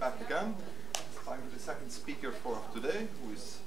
back again. It's time for the second speaker for today, who is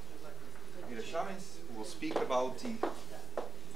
Mira Shamis, who will speak about the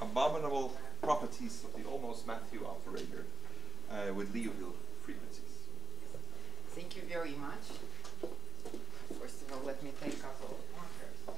abominable properties of the almost Mathieu operator uh, with Liouville frequencies. Thank you very much. First of all, let me take a couple of markers.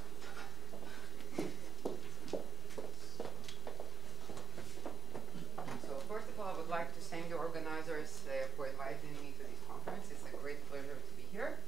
So first of all, I would like to thank the organizers uh, for inviting me to this conference. It's a great pleasure here.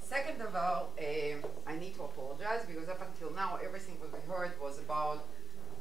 Second of all, um I need to apologize because up until now, everything what we heard was about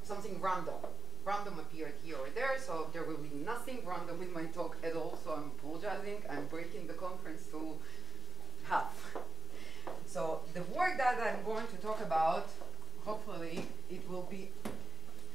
something random. Random appeared here or there, so there will be nothing random in my talk at all, so I'm apologizing. I'm breaking the conference to half. So the work that I'm going to talk about, hopefully it will be,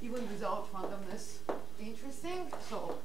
even without randomness, interesting. So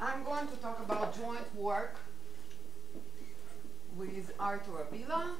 I'm going to talk about joint work with Arthur Avila,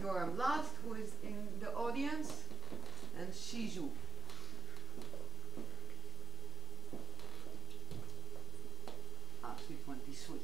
Yoram Last, who is in the audience, and Qi Zhou. Actually, 23.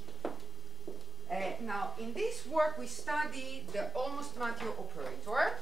Uh, now, in this work, we study the almost Mathieu operator,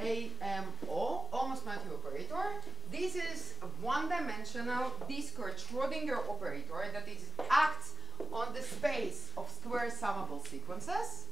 AMO, almost Mathieu operator. This is a one-dimensional discrete Schrodinger operator that is acts on the space of square summable sequences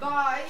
by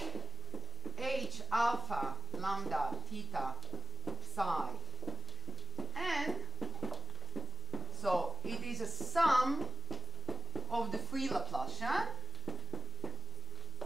h alpha lambda theta psi. And so it is a sum of the free Laplacian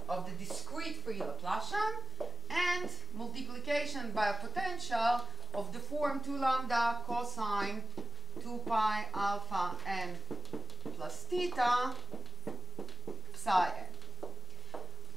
of the discrete free Laplacian and multiplication by a potential of the form 2 lambda cosine 2 pi alpha n plus theta psi n.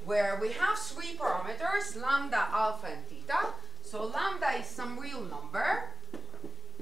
Where we have three parameters, lambda, alpha, and theta. So lambda is some real number,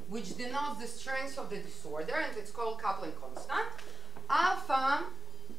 which denotes the strength of the disorder, and it's called coupling constant. Alpha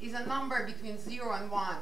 is a number between 0 and 1,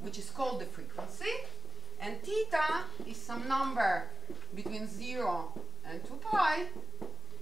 which is called the frequency. And theta is some number between 0 and 2 pi,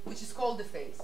which is called the phase.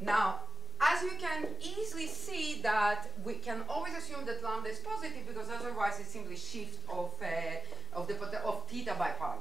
Now, as you can easily see that we can always assume that lambda is positive because otherwise it's simply shift of, uh, of, the, of theta by pi.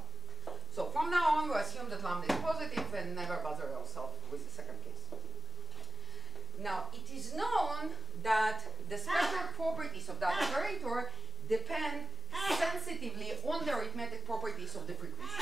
So from now on, we assume that lambda is positive and never bother ourselves with the second case. Now, it is known that the spectral properties of that operator depend sensitively on the arithmetic properties of the frequency.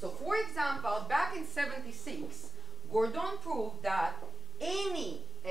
So for example, back in 76, Gordon proved that any uh,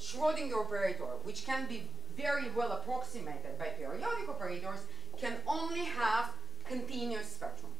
Schrodinger operator, which can be very well approximated by periodic operators, can only have continuous spectrum.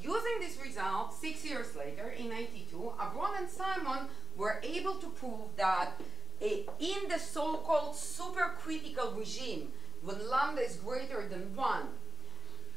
Using this result, six years later, in 82, Avron and Simon were able to prove that uh, in the so-called supercritical regime, when lambda is greater than 1,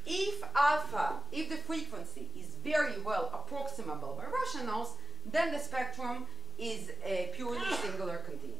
if alpha, if the frequency is very well approximable by rationals, then the spectrum is a purely singular continuous.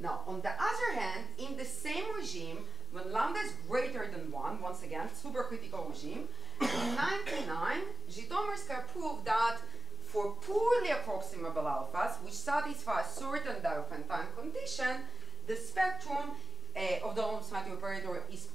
Now, on the other hand, in the same regime, when lambda is greater than 1, once again, supercritical regime, in 99, Jitomirskaya proved that for poorly approximable alphas, which satisfy a certain Diophantine condition, the spectrum uh, of the Mathieu operator is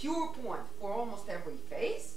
pure point for almost every phase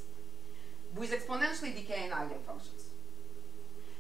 with exponentially decaying eigenfunctions.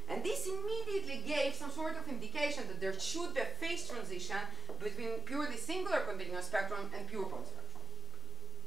And this immediately gave some sort of indication that there should be a phase transition between purely singular continuous spectrum and pure point spectrum.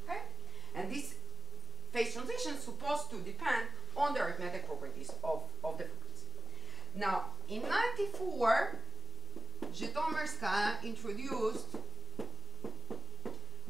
Okay? And this phase transition is supposed to depend on the arithmetic properties of, of the frequency. Now, in 94, Jitomirskaya introduced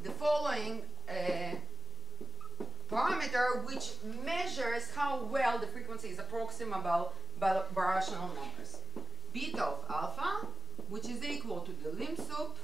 the following parameter which measures how well the frequency is approximable by, rational numbers. Beta of alpha, which is equal to the lim sup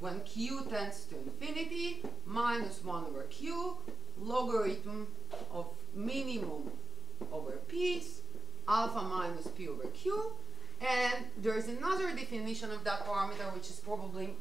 when q tends to infinity minus 1 over q logarithm of minimum over p's alpha minus p over q and there's another definition of that parameter which is probably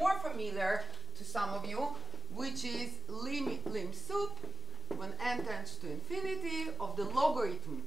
more familiar to some of you which is limit lim sup when n tends to infinity of the logarithm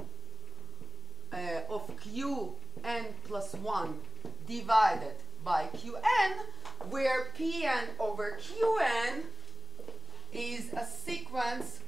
uh, of qn plus 1 divided by qn, where pn over qn is a sequence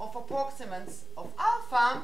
of approximants of alpha,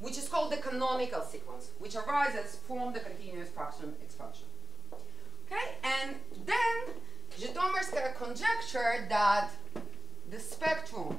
which is called the canonical sequence, which arises from the continuous fraction expansion. Okay, and then Jitomirskaya conjectured that the spectrum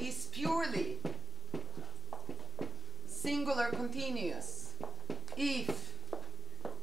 is purely singular continuous if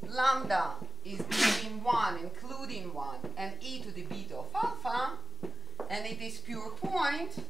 lambda is between 1 including 1 and e to the beta of alpha and it is pure point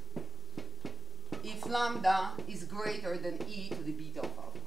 if lambda is greater than e to the beta of alpha.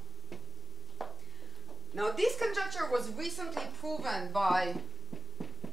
Now this conjecture was recently proven by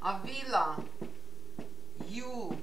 Avila, You,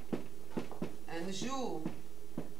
and Zhou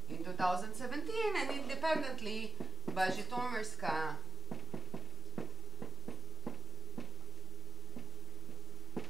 in 2017 and independently by Jitomirskaya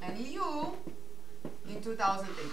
and Liu in 2018.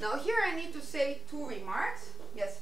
Now here I need to say two remarks. Yes?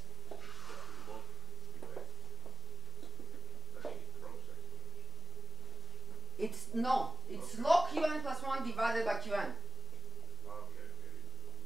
It's no, it's log qn plus 1 divided by qn.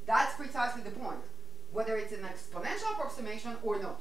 That's precisely the point, whether it's an exponential approximation or not.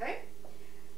Okay?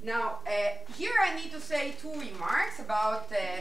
Now, uh, here I need to say two remarks about uh,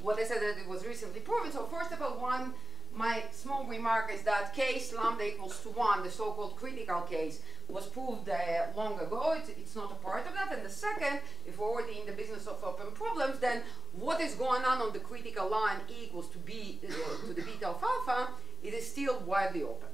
what I said that it was recently proven. So first of all, one, my small remark is that case lambda equals to 1, the so-called critical case, was proved uh, long ago. It's, not a part of that. And the second, if we're already in the business of open problems, then what is going on on the critical line e equals to b uh, to the beta of alpha, it is still widely open.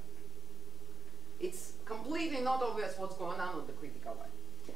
It's completely not obvious what's going on on the critical line.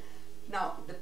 Now, the,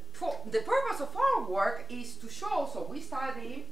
the purpose of our work is to show, so we study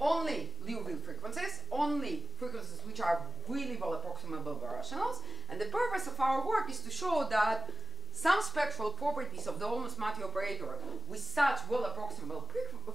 only Liouville frequencies, only frequencies which are really well approximable by rationals. And the purpose of our work is to show that some spectral properties of the almost Mathieu operator with such well approximable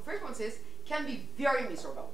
frequencies can be very miserable.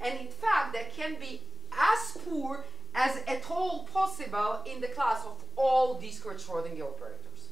And in fact, they can be as poor as at all possible in the class of all discrete Schrodinger operators.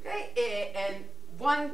Okay, uh, and one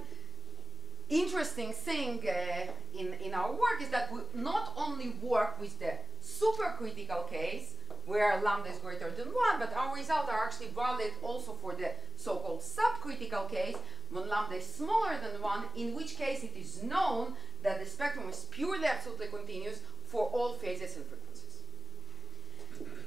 interesting thing uh, in, in our work is that we not only work with the supercritical case, where lambda is greater than 1, but our results are actually valid also for the so-called subcritical case, when lambda is smaller than 1, in which case it is known that the spectrum is purely absolutely continuous for all phases and frequencies.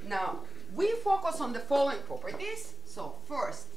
Now, we focus on the following properties. So first,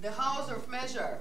the Hausdorff measure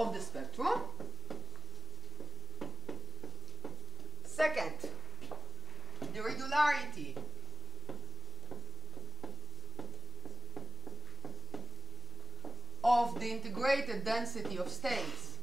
of the spectrum. Second, the regularity of the integrated density of states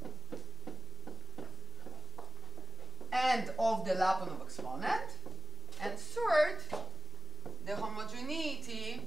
and of the Lyapunov exponent. And third, the homogeneity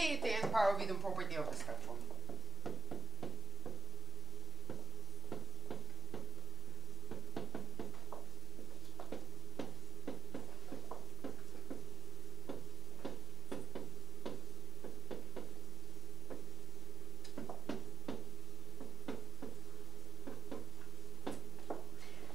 homogeneity and Parreau-Widom property of the spectrum.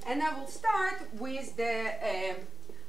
And I will start with the um,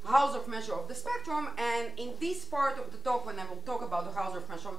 Hausdorff measure of the spectrum. And in this part of the talk, when I will talk about the of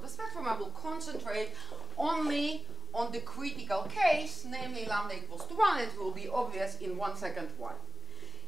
the spectrum, I will concentrate only on the critical case, namely lambda equals to 1. It will be obvious in one second why.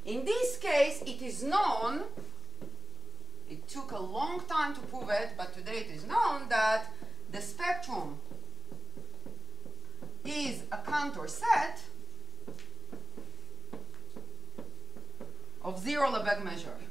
In this case, it is known, it took a long time to prove it, but today it is known that the spectrum is a Cantor set of zero Lebesgue measure.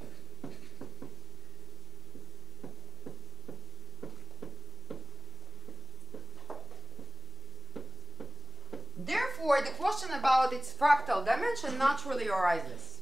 Therefore, the question about its fractal dimension naturally arises.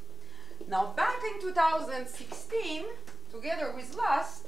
Now, back in 2016, together with Last,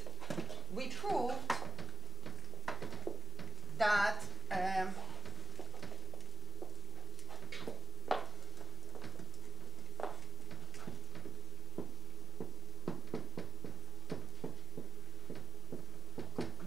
we proved that um,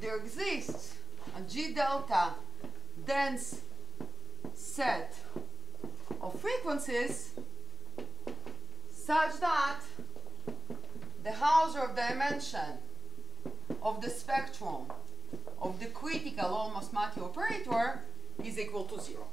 there exists a G delta dense set of frequencies such that the Hausdorff dimension of the spectrum of the critical almost Mathieu operator is equal to zero.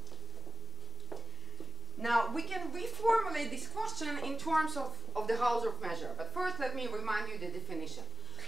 Now, we can reformulate this question in terms of, of the Hausdorff measure, but first let me remind you the definition.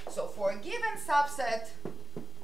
So for a given subset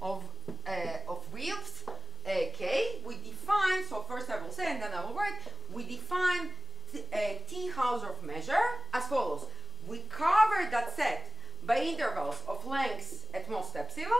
of, uh, of reals, K, we define, so first I will say and then I will write, we define t, uh, T Hausdorff measure as follows. We cover that set by intervals of lengths at most epsilon,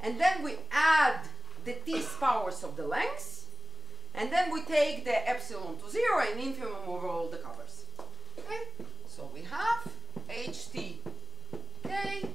and then we add the T's powers of the lengths, and then we take the epsilon to zero and infimum over all the covers. Okay? So we have ht k.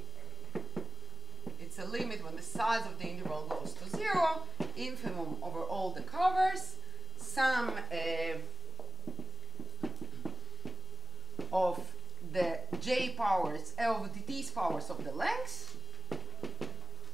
A limit when the size of the interval goes to zero, infimum over all the covers, sum uh, of the j powers, uh, of the t's powers of the lengths,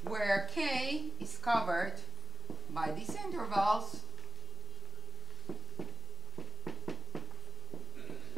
where k is covered by these intervals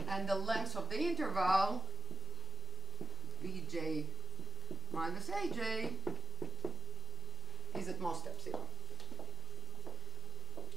and the length of the interval bj minus aj is at most epsilon.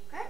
Okay?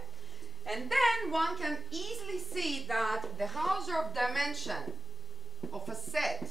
And then one can easily see that the Hausdorff dimension of a set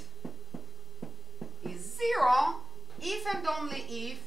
is zero if and only if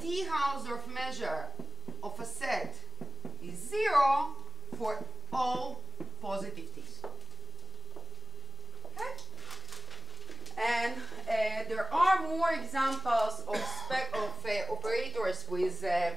T Hausdorff measure of a set is zero for all positive T's. Okay? And uh, there are more examples of, spec of uh, operators with uh,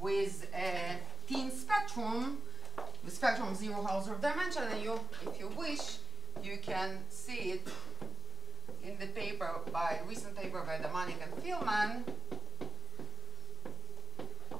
with a thin spectrum, the spectrum zero Hausdorff dimension, and you, if you wish, you can see it in the paper by recent paper by Damanik and Fillman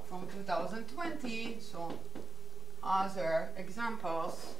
from 2020. So other examples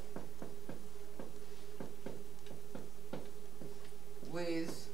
with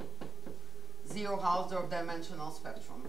zero Hausdorff dimensional spectrum.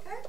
Okay?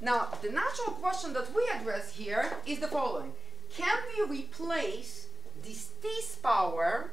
Now, the natural question that we address here is the following. Can we replace this T's power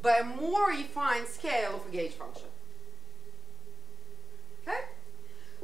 by a more refined scale of a gauge function? Okay?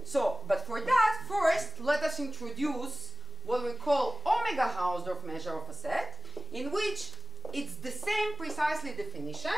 So, but for that, first, let us introduce what we call omega Hausdorff measure of a set, in which it's the same precisely definition,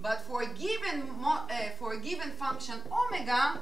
but for a given uh, for a given function omega,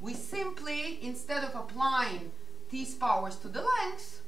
we simply instead of applying these powers to the length,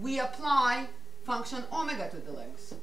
we apply function omega to the length.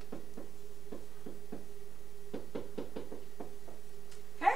Okay?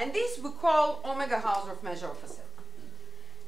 And this we call omega Hausdorff measure of a set.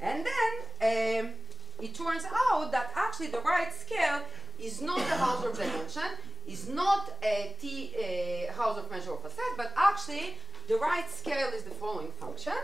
And then um, it turns out that actually the right scale is not the Hausdorff dimension, is not a T a Hausdorff measure of a set, but actually the right scale is the following function.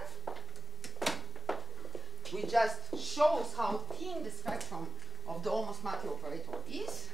Which just shows how thin the spectrum of the almost Mathieu operator is.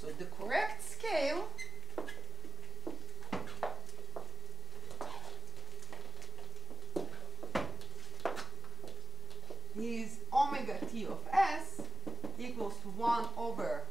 So the correct scale is omega t of s equals to 1 over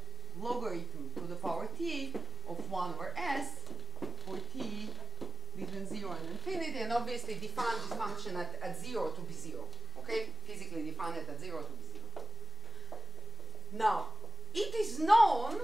logarithm to the power t of 1 over s for t between 0 and infinity, and obviously define this function at, at 0 to be 0. Okay? Physically define it at 0 to be 0. Now, it is known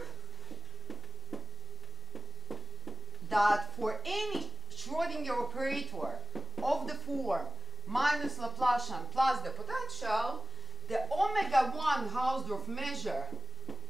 that for any Schrodinger operator of the form minus Laplacian plus the potential, the omega 1 Hausdorff measure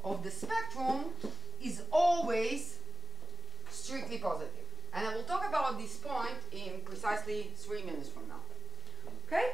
of the spectrum is always strictly positive. And I will talk about this point in precisely three minutes from now. Okay?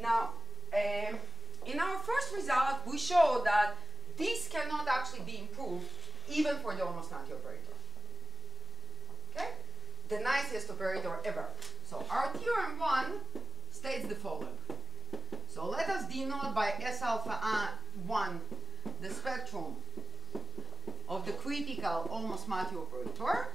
Now, um, in our first result, we show that this cannot actually be improved even for the almost Mathieu operator. Okay? The nicest operator ever. So our theorem one states the following. So let us denote by S alpha 1 the spectrum of the critical almost Mathieu operator,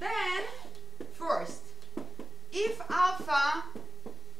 then first, if alpha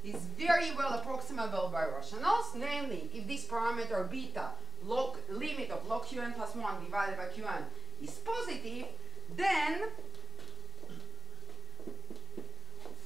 is very well approximable by rationals, namely if this parameter beta log limit of log qn plus 1 divided by qn is positive, then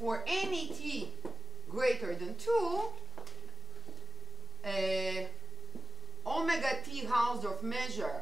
for any t greater than 2, uh, omega t Hausdorff measure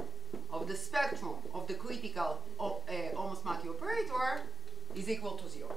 of the spectrum of the critical uh, almost Mathieu operator is equal to 0.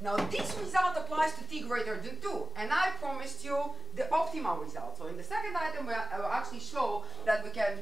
Now this result applies to t greater than 2, and I promised you the optimal result. So in the second item, I will actually show that we can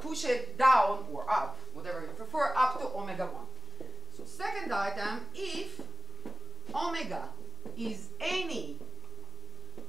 push it down or up, whatever you prefer, up to omega 1. So second item, if omega is any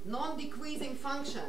non-decreasing function.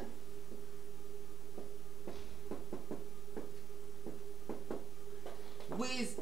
With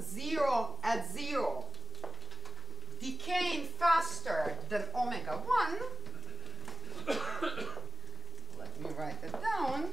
0 at 0 decaying faster than omega 1, let me write it down.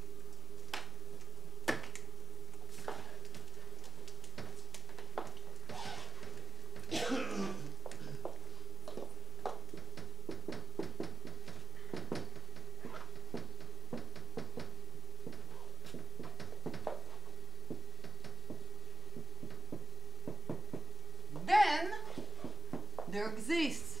exists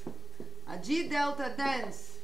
a G delta dense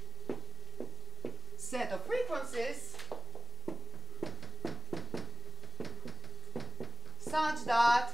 set of frequencies such that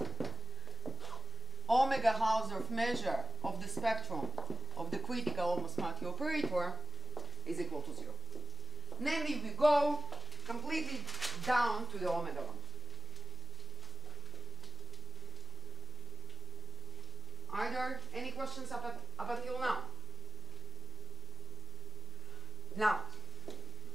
omega Hausdorff measure of the spectrum of the almost Mathieu operator is equal to zero. Namely, we go completely down to the omega 1. Are there any questions up, up until now? Now.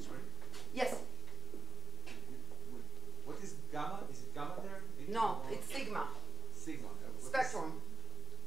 Sorry? Yes. What is gamma? Is it gamma there? No, it's sigma. Sigma. Uh, spectrum.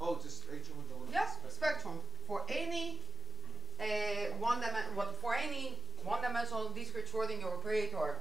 Oh, just H omega one. Yes, spectrum. For any uh, one dimension, what for any one-dimensional discrete Schrodinger operator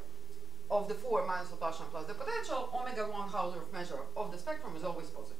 of the four minus the Laplacian plus the potential, omega one Hausdorff measure of the spectrum is always positive.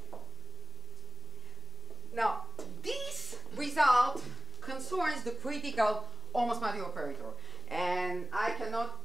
Now, this result concerns the critical almost Mathieu operator. And I cannot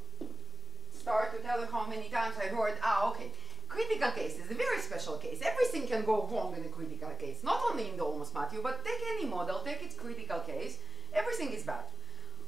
start to tell you how many times I heard, ah, okay, critical case is a very special case. Everything can go wrong in a critical case, not only in the almost Mathieu, but take any model, take its critical case, everything is bad.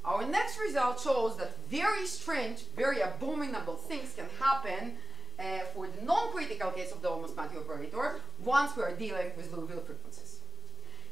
Our next result shows that very strange, very abominable things can happen uh, for the non-critical case of the almost Mathieu operator once we are dealing with Liouville frequencies.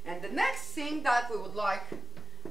And the next thing that we would like,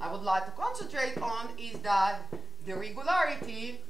I would like to concentrate on is that the regularity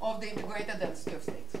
of the integrated density of states.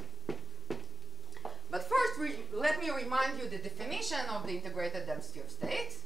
But first, let me remind you the definition of the integrated density of states.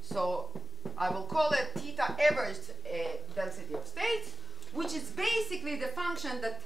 So I will call it theta averaged uh, density of states, which is basically the function that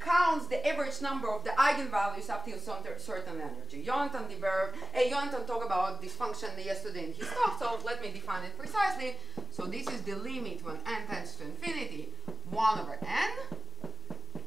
counts the average number of the eigenvalues up to some certain energy. Jonathan, developed, uh, Jonathan talked about this function yesterday in his talk, so let me define it precisely. So this is the limit when n tends to infinity, 1 over n.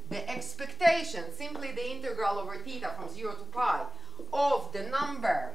The expectation, simply the integral over theta from 0 to pi, of the number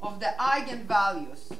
of the eigenvalues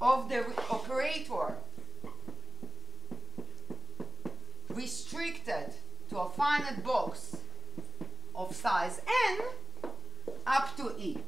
of the operator restricted to a finite box of size n up to E.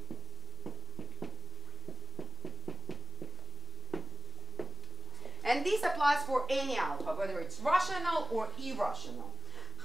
And this applies for any alpha, whether it's rational or irrational.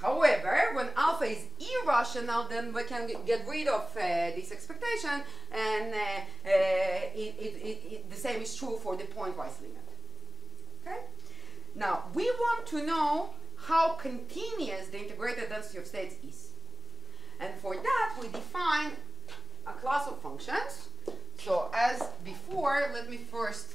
However, when alpha is irrational, then we can get rid of uh, this expectation, and uh, uh, it, it, it, the same is true for the pointwise limit. Okay? Now, we want to know how continuous the integrated density of states is. And for that, we define a class of functions. So as before, let me first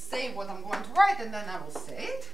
say what I'm going to write and then I will say it.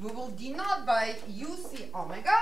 We will denote by UC omega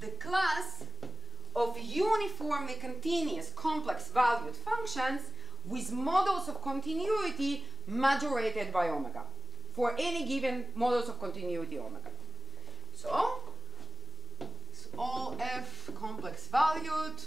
the class of uniformly continuous complex valued functions with modulus of continuity majorated by omega for any given modulus of continuity omega. So all f complex valued,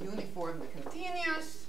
uniformly continuous.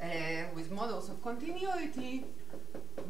Uh, with modulus of continuity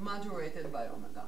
majorated by omega.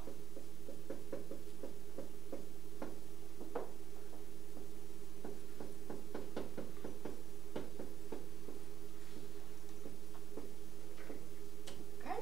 Okay?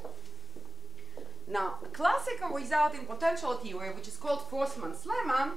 Now, classical result in potential theory, which is called Frostman's lemma,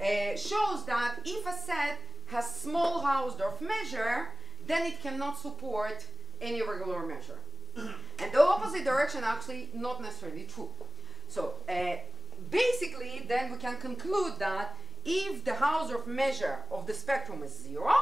uh, shows that if a set has small Hausdorff measure, then it cannot support any regular measure. and the opposite direction actually not necessarily true. So uh, basically, then we can conclude that if the Hausdorff measure of the spectrum is zero,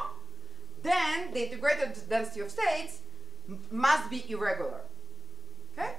then the integrated density of states must be irregular. Okay?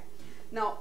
Now,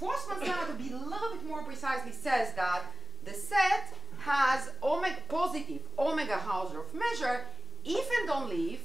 Frostman's lemma, to be a little bit more precisely, says that the set has omega positive omega Hausdorff measure if and only if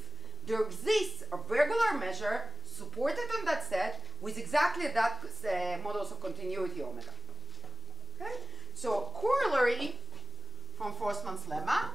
there exists a regular measure supported on that set with exactly that uh, modulus of continuity omega. Okay? So corollary from Frostman's lemma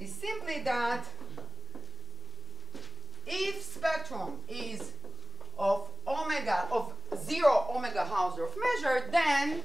is simply that if spectrum is of omega of zero omega Hausdorff measure, then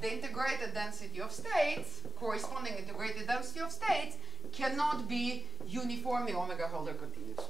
the integrated density of states, corresponding integrated density of states, cannot be uniformly omega Hölder continuous.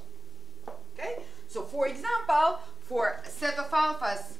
Okay? So for example, for a set of alphas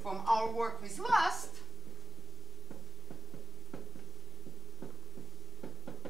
from our work with Last,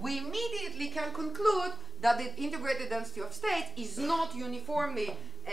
we immediately can conclude that the integrated density of states is not uniformly uh,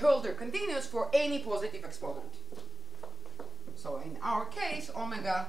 Hölder continuous for any positive exponent. So in our case, omega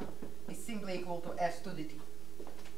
is simply equal to s to the t.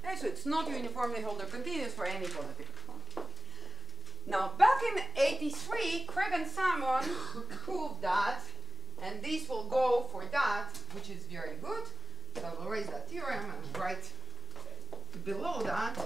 Okay, so it's not uniformly Hölder continuous for any positive exponent. Now, back in 83, Craig and Simon proved that, and this will go for that, which is very good. So I will raise that theorem and write below that.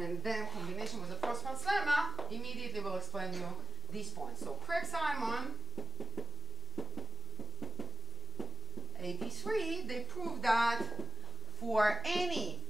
And then combination with the Frostman's lemma immediately will explain you these points. So Craig Simon, 83, they proved that for any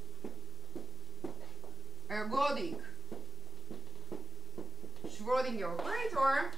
ergodic Schrodinger operator,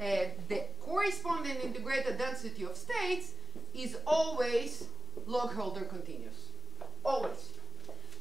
uh, the corresponding integrated density of states is always log Hölder continuous. Always.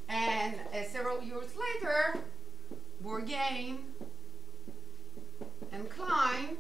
And uh, several years later, Bourgain and Klein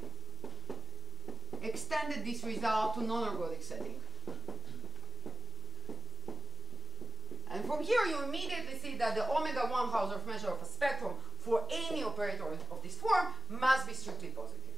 extended this result to non-ergodic setting. And from here, you immediately see that the omega 1 Hausdorff measure of a spectrum for any operator of this form must be strictly positive.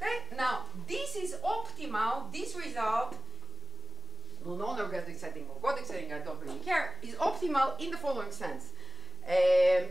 Okay, now this is optimal, this result, no non-ergodic setting or ergodic setting, I don't really care, is optimal in the following sense. Um,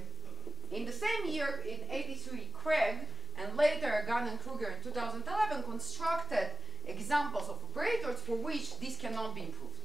in the same year, in 83, Craig and later Gan and Kruger in 2011 constructed examples of operators for which this cannot be improved.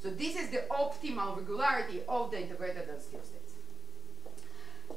So this is the optimal regularity of the integrated density of states.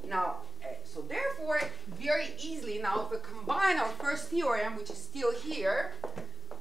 Now, uh, so therefore, very easily now if we combine our first theorem, which is still here,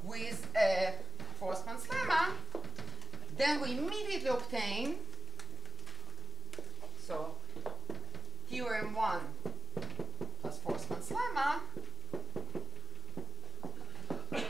with uh, Frostman's lemma, then we immediately obtain, so theorem 1 plus Frostman's lemma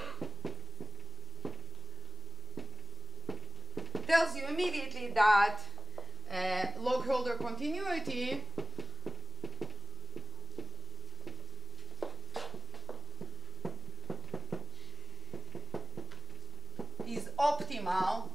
tells you immediately that uh, log Hölder continuity is optimal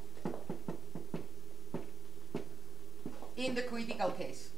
in the critical case.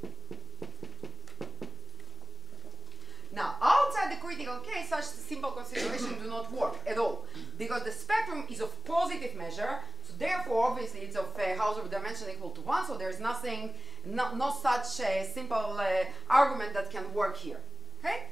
Now, outside the critical case, such simple considerations do not work at all because the spectrum is of positive measure. So therefore, obviously, it's of a uh, Hausdorff dimension equal to one. So there's nothing, no, no such uh, simple uh, argument that can work here. Okay.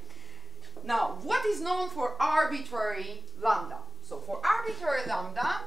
Now, what is known for arbitrary lambda? So for arbitrary lambda,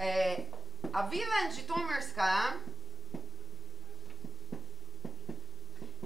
uh, Avila and Jitomirskaya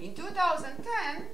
in 2010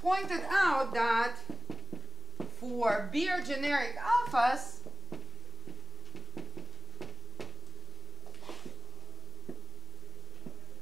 pointed out that for Baire generic alphas,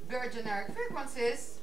Baire generic frequencies,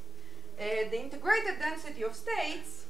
uh, the integrated density of states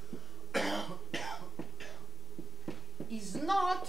is not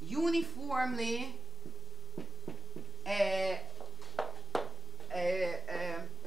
uniformly uh, uh,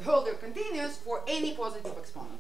Hölder continuous for any positive exponent.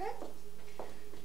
Okay?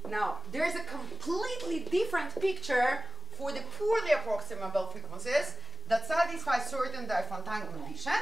Now, there's a completely different picture for the poorly approximable frequencies that satisfy certain Diophantine condition,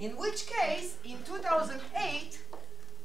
in which case, in 2008,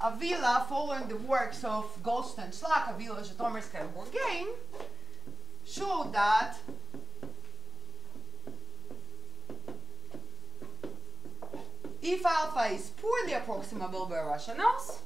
Avila, following the works of Goldstein and Schlag, Avila, Jitomirskaya, and Bourgain, showed that if alpha is poorly approximable by rationals,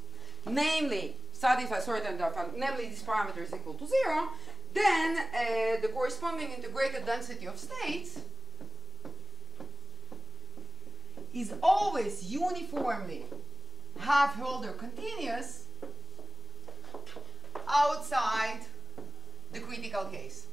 namely satisfy certain namely this parameter is equal to zero, then uh, the corresponding integrated density of states is always uniformly half Hölder continuous outside the critical case.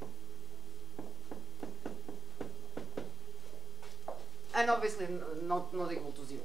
And obviously not, not equal to zero.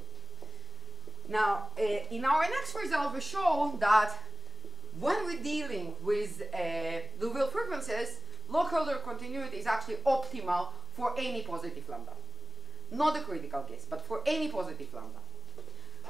Now, uh, in our next result, we show that when we're dealing with uh, Liouville frequencies, log Hölder continuity is actually optimal for any positive lambda. Not the critical case, but for any positive lambda.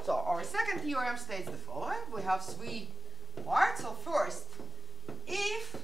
So our second theorem states the following. We have three parts. So first, if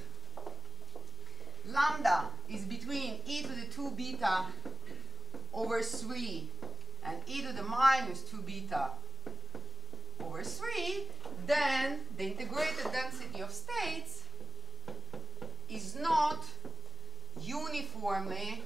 lambda is between e to the 2 beta over 3 and e to the minus 2 beta over 3, then the integrated density of states is not uniformly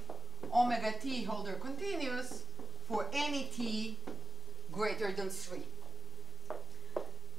omega t Hölder continuous for any t greater than 3.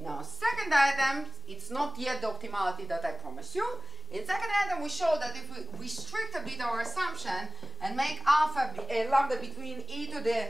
Now, second item, it's not yet the optimality that I promised you. In second item, we show that if we restrict a bit our assumption and make alpha be, uh, lambda between e to the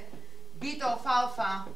beta of alpha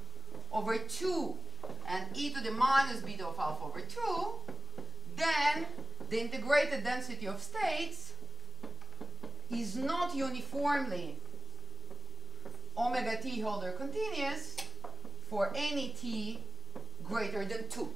over 2 and e to the minus beta of alpha over 2, then the integrated density of states is not uniformly omega t Hölder continuous for any t greater than 2.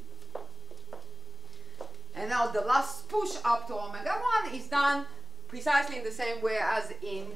And now the last push up to omega 1 is done precisely in the same way as in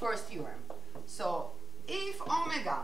first theorem. So if omega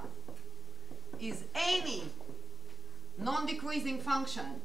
is any non-decreasing function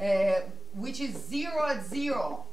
uh, which is 0 at 0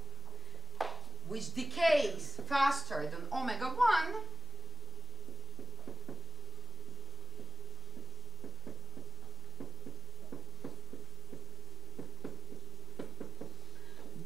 which decays faster than omega 1,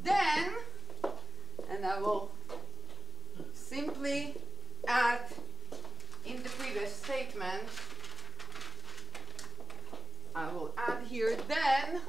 then, and I will simply add in the previous statement, I will add here then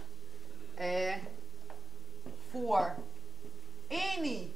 uh, for any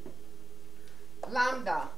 lambda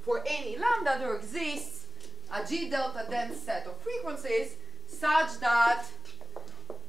for any lambda there exists a g delta dense set of frequencies such that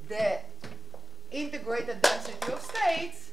the integrated density of states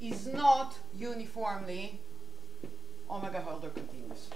is not uniformly omega Hölder continuous.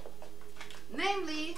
Namely,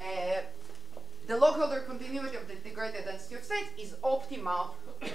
uh, the log Hölder continuity of the integrated density of states is optimal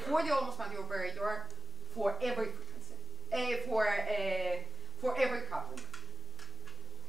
for the almost Mathieu operator for every uh, for uh, for every coupling.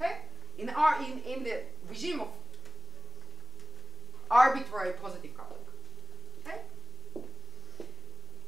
Okay, in our in in the regime of arbitrary positive coupling. Okay.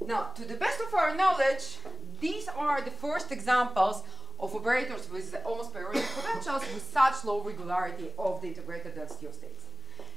Now, to the best of our knowledge, these are the first examples of operators with almost periodic potentials with such low regularity of the integrated density of states.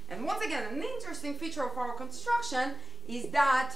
And once again, an interesting feature of our construction is that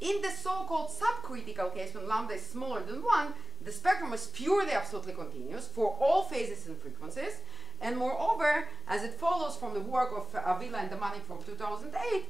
in the so-called subcritical case, when lambda is smaller than 1, the spectrum is purely absolutely continuous for all phases and frequencies. And moreover, as it follows from the work of Avila and Damanik from 2008,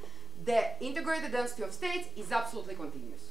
the integrated density of states is absolutely continuous.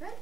Okay?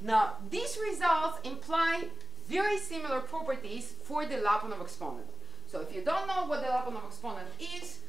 Now, these results imply very similar properties for the Lyapunov exponent. So if you don't know what the Lyapunov exponent is,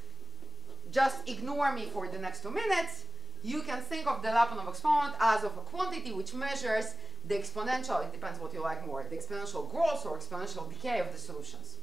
just ignore me for the next two minutes. You can think of the Lyapunov exponent as of a quantity which measures the exponential, it depends what you like more, the exponential growth or exponential decay of the solutions.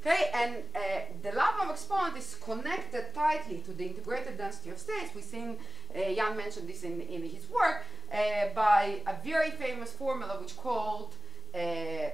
Okay, and uh, the Lyapunov exponent is connected tightly to the integrated density of states. We've seen, uh, Jan mentioned this in, in his work, uh, by a very famous formula which called uh,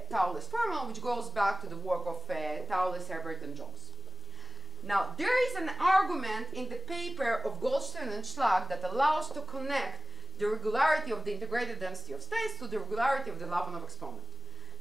formula, which goes back to the work of uh, Herbert, and Jones. Now, there is an argument in the paper of Goldstein and Schlag that allows to connect the regularity of the integrated density of states to the regularity of the Lyapunov exponent.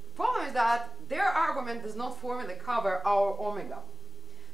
The problem is that their argument does not formally cover our omega.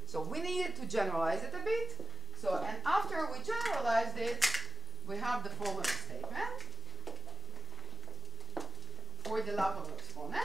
So we needed to generalize it a bit. So, and after we generalized it, we have the following statement for the Lyapunov exponent.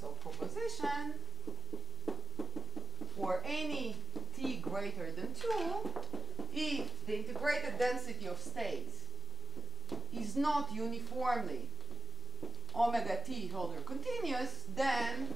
So proposition for any t greater than 2, if the integrated density of states is not uniformly omega t Hölder continuous, then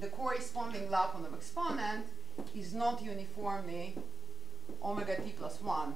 the corresponding Lyapunov exponent is not uniformly omega t plus 1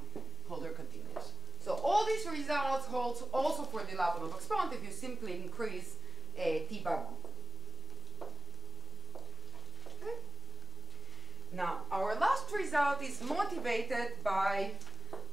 Hölder continuous. So all these results hold also for the Lyapunov exponent if you simply increase uh, t by 1. Now, our last result is motivated by,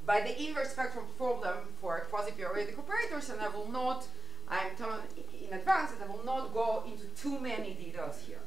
by the inverse spectrum problem for quasi-periodic operators, and I will not, I'm telling in advance that I will not go into too many details here.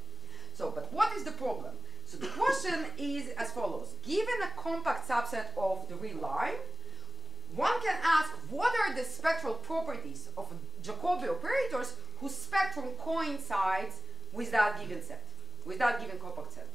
So, but what is the problem? So the question is as follows. Given a compact subset of the real line, one can ask what are the spectral properties of Jacobi operators whose spectrum coincides with that given set, with that given compact set.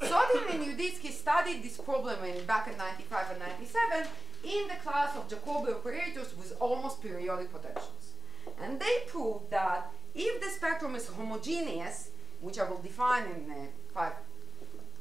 Sodin and Yuditsky studied this problem in back in 95 and 97 in the class of Jacobi operators with almost periodic potentials. And they proved that if the spectrum is homogeneous, which I will define in uh, five,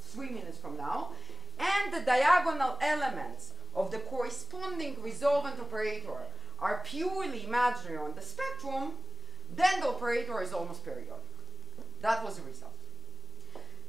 three minutes from now, and the diagonal elements of the corresponding resolvent operator are purely imaginary on the spectrum, then the operator is almost periodic. That was the result.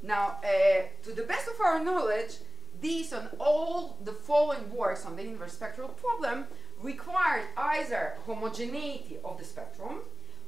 Now, uh, to the best of our knowledge, these and all the following works on the inverse spectral problem required either homogeneity of the spectrum,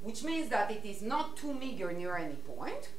which means that it is not too meager near any point,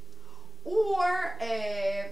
or uh,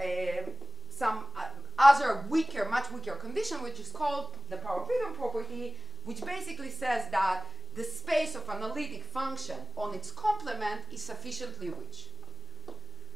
uh, some uh, other weaker, much weaker condition, which is called the Parreau-Widom property, which basically says that the space of analytic function on its complement is sufficiently rich.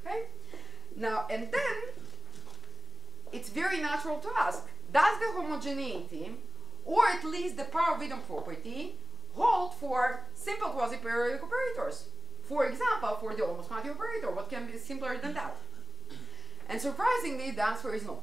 Okay? Now, and then it's very natural to ask, does the homogeneity, or at least the Parreau-Widom property, hold for simple quasi-periodic operators? For example, for the almost Mathieu operator, what can be simpler than that? And surprisingly, the answer is no.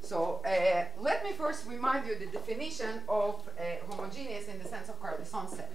So uh, let me first remind you the definition of uh, homogeneous in the sense of Carleson set.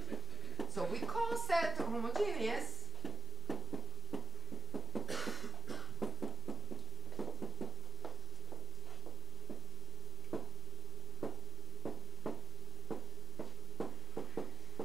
So we call set homogeneous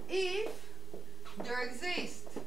if there exists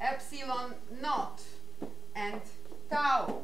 epsilon naught and tau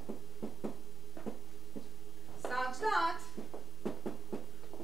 such that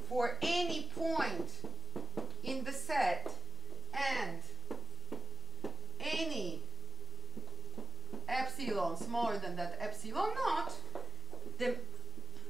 for any point in the set and any epsilon smaller than that epsilon naught, the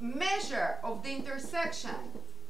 measure of the intersection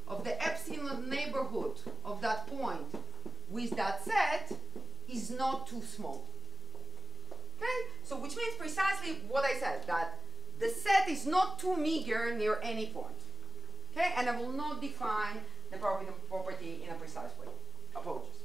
of the epsilon neighborhood of that point with that set is not too small. Okay? So which means precisely what I said, that the set is not too meager near any point. Okay? And I will not define the property in a precise way. Apologies.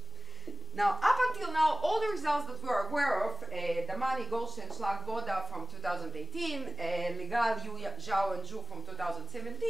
Now, up until now, all the results that we are aware of, uh, Damanik, Goldstein, Schlag, Voda from 2018, uh, Leguil, You, Zhao, and Zhou from 2017,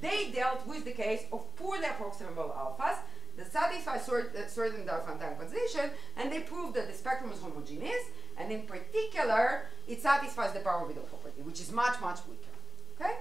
they dealt with the case of poorly approximable alphas that satisfy cert uh, certain Diophantine quantization, and they proved that the spectrum is homogeneous, and in particular, it satisfies the Parreau-Widom property, which is much, much weaker. Okay?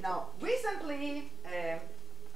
Now, recently, uh,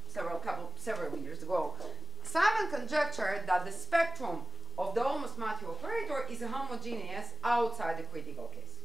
several couple, several years ago, Simon conjectured that the spectrum of the almost Mathieu operator is homogeneous outside the critical case.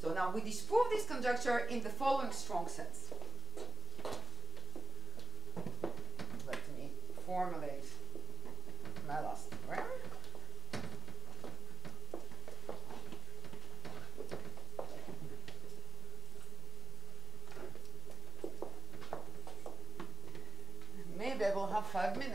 So now we disprove this conjecture in the following strong sense. Let me formulate my last theorem. Maybe I will have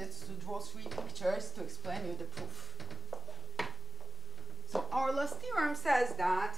to draw three pictures to explain you the proof. So our last theorem says that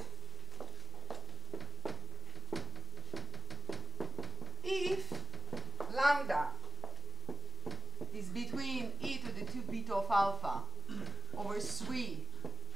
if lambda is between e to the 2 beta of alpha over 3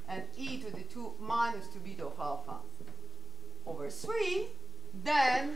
and e to the 2 minus 2 beta of alpha over 3, then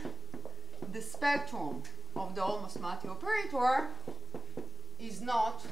the spectrum of the almost Mathieu operator is not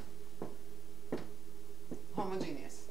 homogeneous.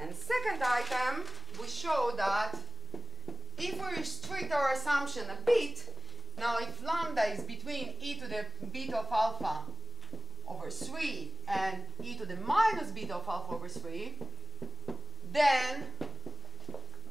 And second item, we show that if we restrict our assumption a bit, now if lambda is between e to the beta of alpha over 3 and e to the minus beta of alpha over 3, then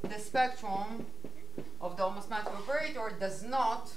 the spectrum of the almost Mathieu operator does not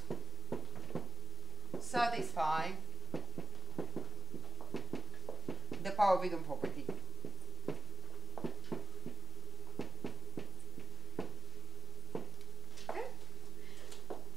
satisfy the Parreau-Widom property. Okay?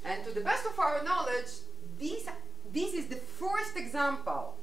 And to the best of our knowledge, this, this is the first example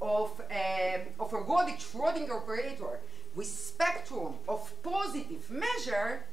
of, um, of ergodic Schrodinger operator with spectrum of positive measure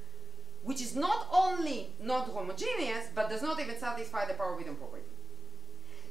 which is not only not homogeneous, but does not even satisfy the Parreau-Widom property.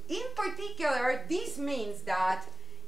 In particular, this means that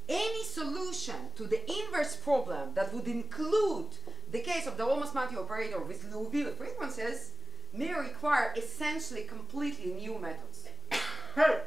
any solution to the inverse problem that would include the case of the almost Mathieu operator with Liouville frequencies may require essentially completely new methods. okay?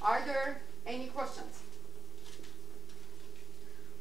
Are there any questions?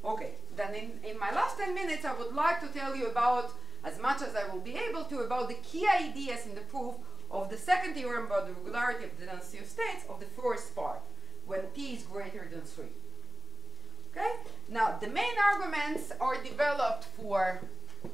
Okay, then in, in my last 10 minutes, I would like to tell you about, as much as I will be able to, about the key ideas in the proof of the second theorem about the regularity of the density of states of the first part, when t is greater than 3. Okay? Now, the main arguments are developed for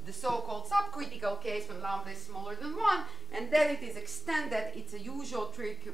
the so-called subcritical case when lambda is smaller than 1, and then it is extended, it's a usual trick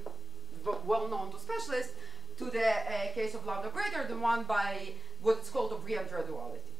well known to specialists, to the uh, case of lambda greater than 1 by what's called Aubry duality.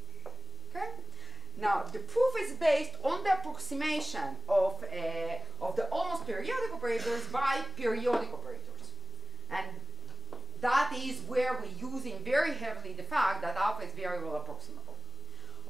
Okay? Now, the proof is based on the approximation of, uh, of the almost periodic operators by periodic operators. And that is where we're using very heavily the fact that alpha is very well approximable.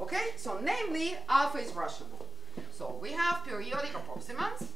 Okay? So, namely, alpha is rational. So, we have periodic approximants.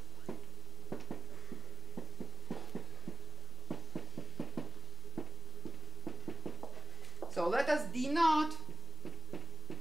So let us denote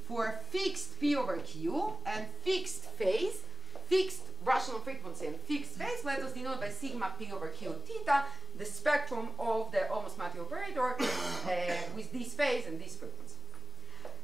for fixed P over Q and fixed phase, fixed rational frequency and fixed phase, let us denote by sigma P over Q theta the spectrum of the almost Mathieu operator uh, with this phase and this frequency.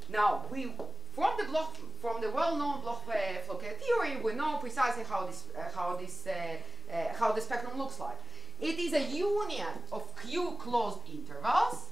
Now, we from the Bloch, from the well-known Bloch-Floquet theory, we know precisely how this, uh, how this, uh, uh, how the spectrum looks like. It is a union of Q closed intervals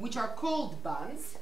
which are called bands,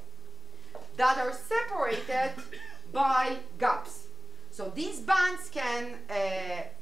that are separated by gaps. So these bands can uh,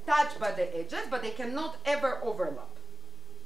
touch by the edges, but they cannot ever overlap,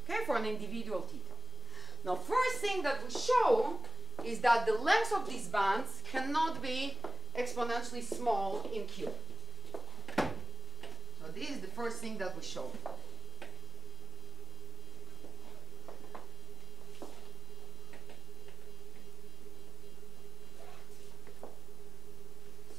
okay, for an individual theta. Now, first thing that we show is that the length of these bands cannot be exponentially small in Q. So this is the first thing that we show.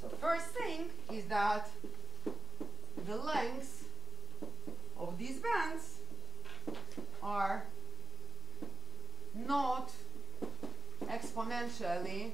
So first thing is that the lengths of these bands are not exponentially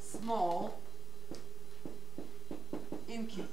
small in Q.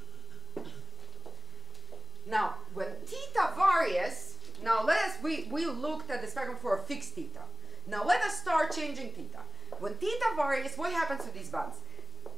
Now, when theta varies, now let us, we, we looked at the spectrum for a fixed theta. Now let us start changing theta. When theta varies, what happens to these bands?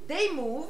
They move,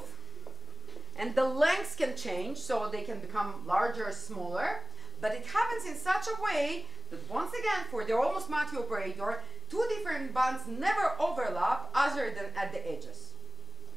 and the lengths can change, so they can become larger or smaller, but it happens in such a way that once again, for the almost Mathieu operator, two different bands never overlap other than at the edges.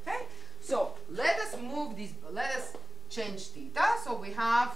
Okay? So let us move these, let us change theta. So we have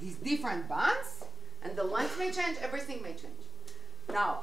these different bands, and the length may change, everything may change. Now,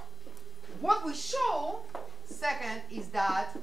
what we show, second, is that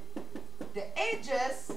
the edges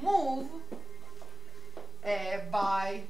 move uh, by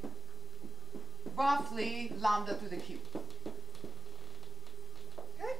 roughly lambda to the cube. Okay?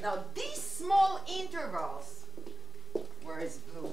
Now these small intervals, where is blue?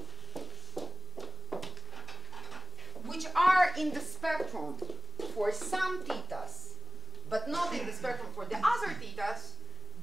Which are in the spectrum for some thetas, but not in the spectrum for the other thetas,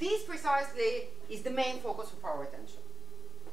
this precisely is the main focus of our attention.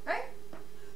Okay?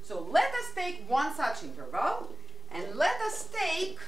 So let us take one such interval and let us take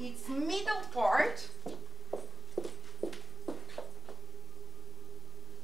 its middle part,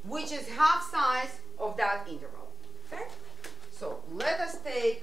which is half size of that interval. Okay? So let us take,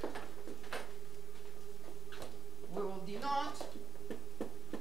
we will denote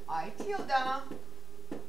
I tilde,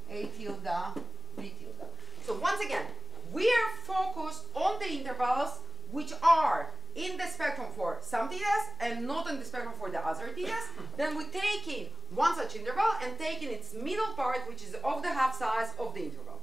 A tilde, B tilde. So once again, we are focused on the intervals which are in the spectrum for some thetas and not in the spectrum for the other thetas, then we take in one such interval and take in its middle part, which is of the half size of the interval.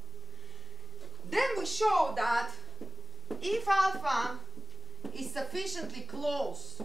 Then we show that if alpha is sufficiently close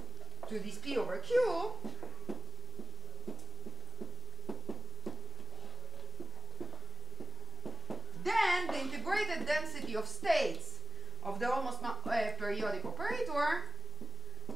to this p over q, then the integrated density of states of the almost uh, periodic operator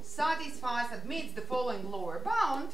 satisfies, admits the following lower bound.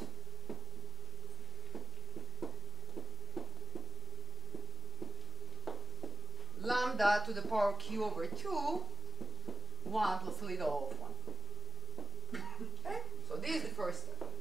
Lambda to the power q over 2, 1 plus little of 1. okay? So this is the first step.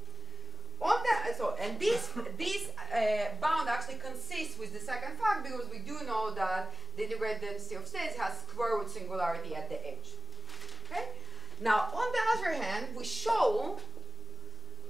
On the, so, and this, this uh, bound actually consists with the second fact because we do know that the integrated density of states has square root singularity at the edge. Okay? Now, on the other hand, we show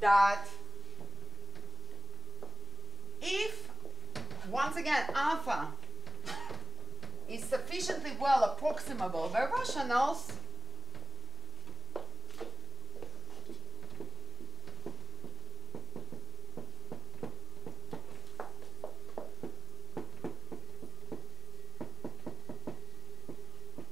that if, once again, alpha is sufficiently well approximable by rationals,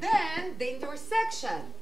then the intersection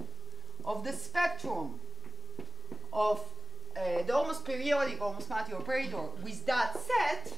of the spectrum of uh, the almost periodic, almost Mathieu operator with that set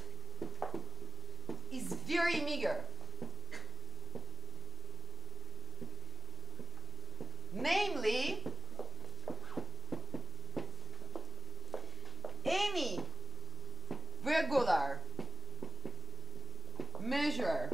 is very meager. Namely, any regular measure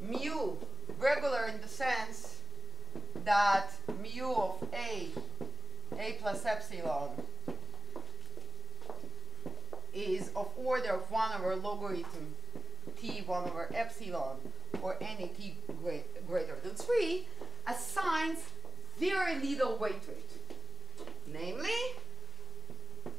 mu regular in the sense that mu of a a plus epsilon is of order of 1 over logarithm t 1 over epsilon or any t great, greater than 3 assigns very little weight to it. Namely,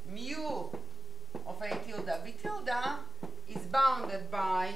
mu of a tilde v tilde is bounded by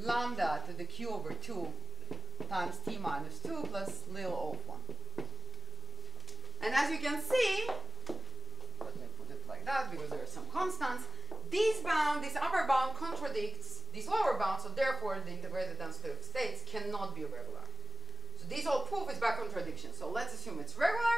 lambda to the q over 2 times t minus 2 plus little of 1. And as you can see, let me put it like that because there are some constants, this bound, this upper bound contradicts this lower bound, so therefore the integrated of states cannot be regular. So this whole proof is by contradiction. So let's assume it's regular.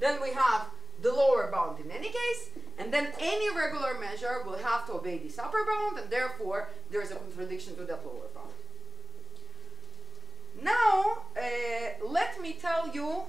Then we have the lower bound in any case, and then any regular measure will have to obey this upper bound, and therefore there is a contradiction to that lower bound. Now, uh, let me tell you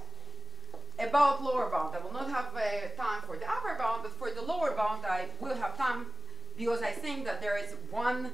about lower bound. I will not have uh, time for the upper bound, but for the lower bound I will have time because I think that there is one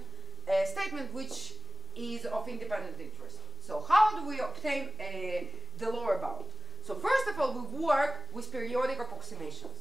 uh, statement which is of independent interest. So how do we obtain uh, the lower bound? So first of all, we work with periodic approximations.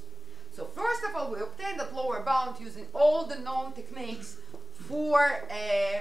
So first of all, we obtain that lower bound using all the known techniques for uh,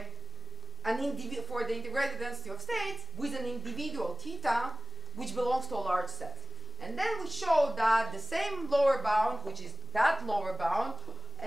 an for the integrated density of states with an individual theta which belongs to a large set. And then we show that the same lower bound, which is that lower bound, uh,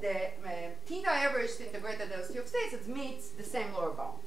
the uh, theta average integrated density of states, meets the same lower bound.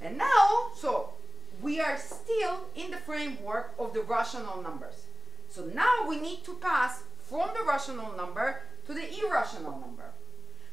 And now, so we are still in the framework of the rational numbers. So now we need to pass from the rational number to the irrational number.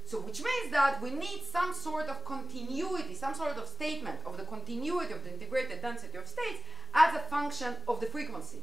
So which means that we need some sort of continuity, some sort of statement of the continuity of the integrated density of states as a function of the frequency.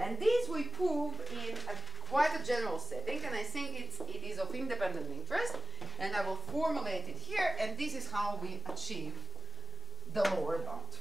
And this we prove in a, quite a general setting, and I think it's, it is of independent interest, and I will formulate it here, and this is how we achieve the lower bound.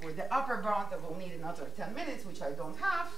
For the upper bound, I will need another 10 minutes, which I don't have.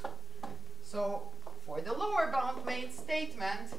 So for the lower bound main statement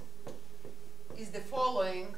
is the following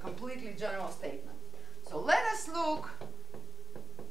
completely general statement. So let us look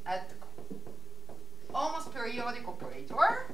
at almost periodic operator,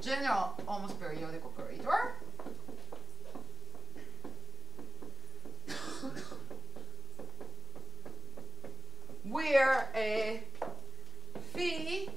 general almost periodic operator. where a phi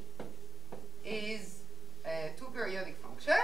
is a two periodic function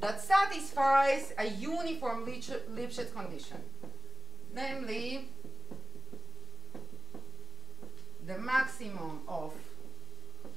that satisfies a uniform Lipschitz condition, namely the maximum of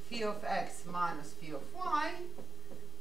phi of x minus phi of y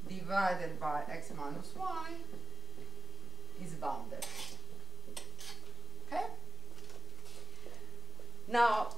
divided by x minus y is bounded. Okay? Now,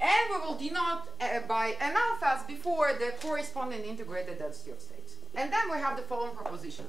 and we will denote uh, by n alphas before the corresponding integrated density of states. And then we have the following proposition,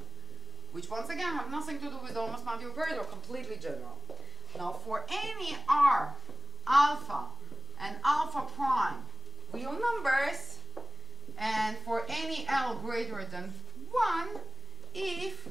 which once again have nothing to do with almost Mathieu operator, completely general. Now for any r alpha and alpha prime. Real numbers, and for any L greater than 1, if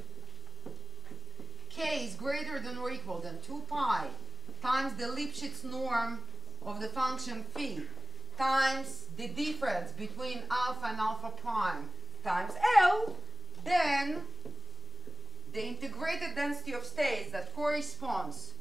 k is greater than or equal than 2 pi times the Lipschitz norm of the function phi times the difference between alpha and alpha prime times L, then the integrated density of states that corresponds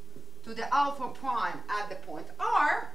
to the alpha prime at the point R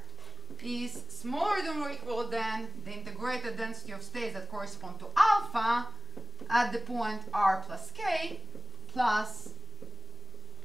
is smaller than or equal than the integrated density of states that correspond to alpha at the point R plus K plus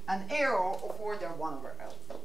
an error of order 1 over L.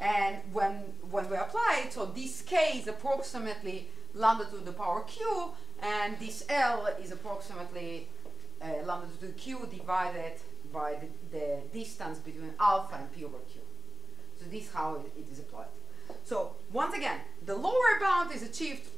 And when, when we apply it, so this k is approximately lambda to the power q, and this L is approximately uh, lambda to the q divided by the, the, distance between alpha and p over q. This is how it, it is applied. So once again, the lower bound is achieved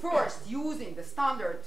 first using the standard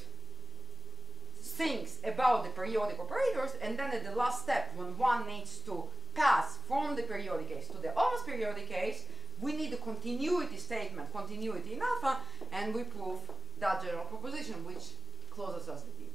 things about the periodic operators, and then at the last step, when one needs to pass from the periodic case to the almost periodic case, we need a continuity statement, continuity in alpha, and we prove that general proposition, which closes us the deal.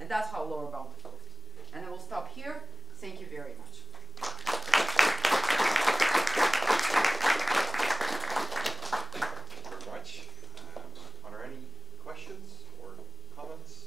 And that's how lower bound is proved. And I will stop here. Thank you very much. very much. Um, are there any questions or comments?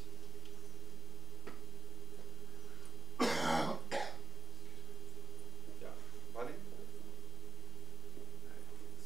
yeah, buddy?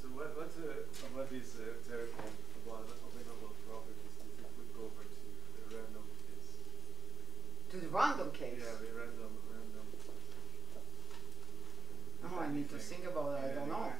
So what, what's uh, about these uh, terrible about available properties if we could go over to the random case? To the random case. Yeah, the random, random. Oh, I need to think about it. I don't know.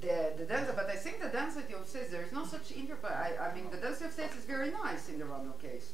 the, the density, but I think the density of states, there is no such interplay. I, I mean, the density of states is very nice in the random case.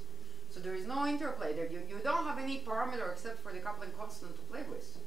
So there is no interplay there. You, you don't have any parameter except for the coupling constant to play with.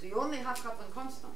So you only have coupling constant.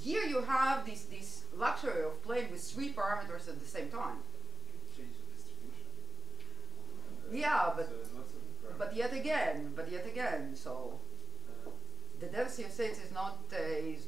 Here you have this, this luxury of playing with three parameters at the same time. Change the distribution. And, Yeah, but- so there's lots of parameters. But yet again, but yet again, so Uh, the density of states is not uh, is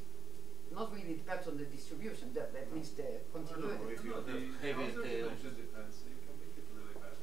not really depends on the distribution, that, at least the I don't know, continuity. if you No, the the heavy outer dimension depends, so you can make it really bad.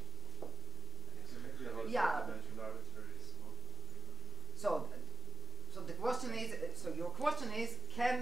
So make the Yeah, but- dimension arbitrary small. So, so the question is, uh, so your question is, can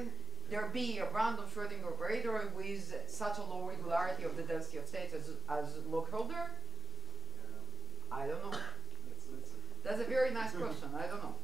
there be a random Schrödinger operator with such a low regularity of the density of states as, as log Hölder? Yeah. I don't know. That's, that's a That's a very nice question. I don't know.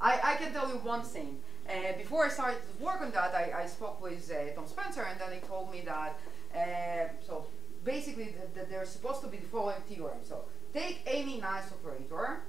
I, I can tell you one thing. Uh, before I started to work on that, I, I spoke with uh, Tom Spencer, and then he told me that. Uh, so basically, th- th- there's supposed to be the following theorem. So take any nice operator,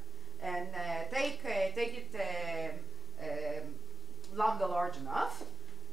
and uh, take uh, take it um, um, lambda large enough,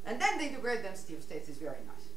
and then the integrated density of states is very nice.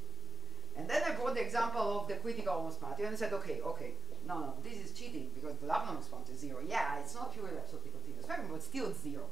And then I brought the example of the critical almost Mathieu and I said, okay, okay, no, no, this is cheating because the Lyapunov exponent is zero. Yeah, it's not purely absolutely continuous spectrum, but still it's zero.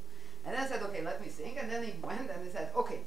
And then I said, okay, let me think. And then he went and he said, okay,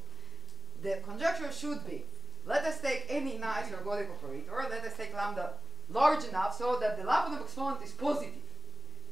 the conjecture should be, let us take any nice ergodic operator, let us take lambda large enough so that the Lyapunov exponent is positive.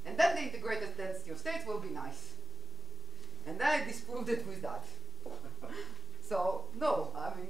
And then the integrated density of states will be nice. And I disproved it with that. so, no, I mean,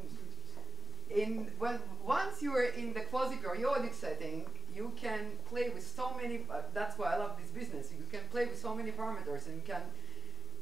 in, when, once you are in the quasi-periodic setting, you can play with so many, uh, that's why I love this business, you can play with so many parameters and you can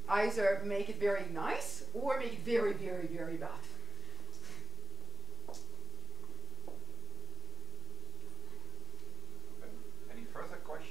either make it very nice or make it very, very, very bad. Any further questions?